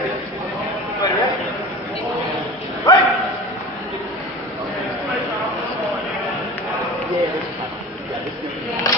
Yeah, this is